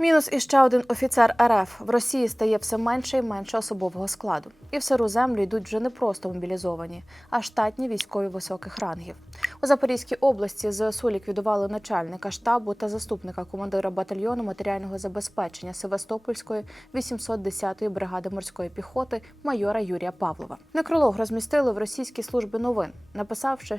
Мінус іще один офіцер РФ в Росії стає все менше і менше особового складу. І в сиру землю йдуть вже не просто мобілізовані, а штатні військові високих рангів. У Запорізькій області ЗСУ ліквідували начальника штабу та заступника командира батальйону матеріального забезпечення Севастопольської 810-ї бригади морської піхоти майора Юрія Павлова. Некролог розмістили в російській службі новин, написавши,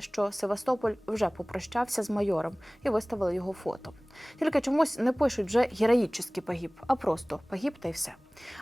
що Севастополь вже попрощався з майором і виставили його фото. Тільки чомусь не пишуть вже героїчний погиб, а просто погиб та й все.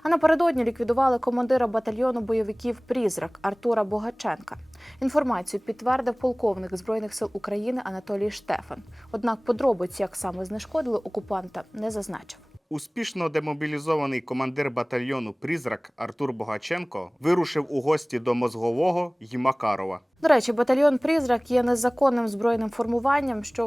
А напередодні ліквідували командира батальйону бойовиків Прізрак Артура Богаченка. Інформацію підтвердив полковник Збройних сил України Анатолій Штефан. Однак подробиці, як саме знешкодили окупанта, не зазначив. Успішно демобілізований командир батальйону Призрак Артур Богаченко вирушив у гості до мозгового й Макарова. До речі, батальйон Призрак є незаконним збройним формуванням, що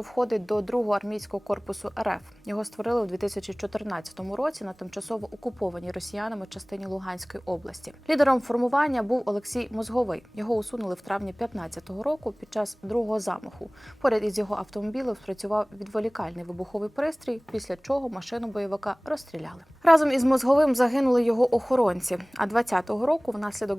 входить до другого армійського корпусу РФ. Його створили у 2014 році на тимчасово окупованій росіянами частині Луганської області. Лідером формування був Олексій Мозговий. Його усунули в травні 2015 року під час другого замаху. Поряд із його автомобілем спрацював відволікальний вибуховий пристрій, після чого машину бойовика розстріляли. Разом із мозговим загинули його охоронці. А 20-го року внаслідок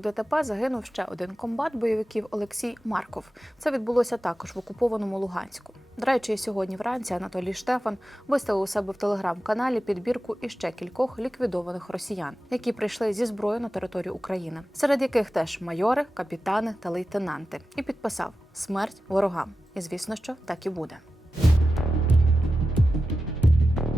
ДТП загинув ще один комбат бойовиків Олексій Марков. Це відбулося також в окупованому Луганську. До речі, сьогодні вранці Анатолій Штефан виставив у себе в телеграм-каналі підбірку іще кількох ліквідованих росіян, які прийшли зі зброєю на територію України, серед яких теж майори, капітани та лейтенанти, і підписав смерть ворогам. І звісно, що так і буде.